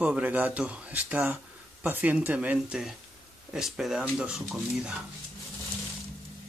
Pobre gato, está pacientemente esperando su comida,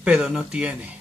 pero no tiene.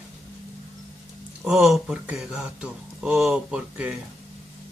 Oh, ¿por qué, gato? Oh, ¿por qué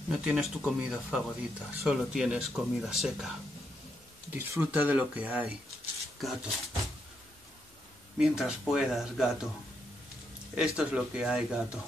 no tienes tu comida favorita? Solo tienes comida seca. Disfruta de lo que hay, gato. Mientras puedas, gato. Esto es lo que hay, gato.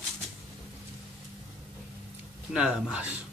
Nada más.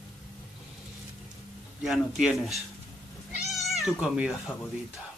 Ya no tienes tu comida favorita.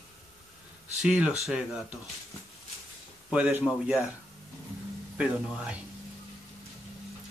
Sí lo sé, gato. Puedes maullar, pero no hay.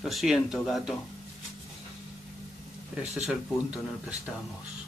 Lo siento, gato. Este es el punto en el que estamos.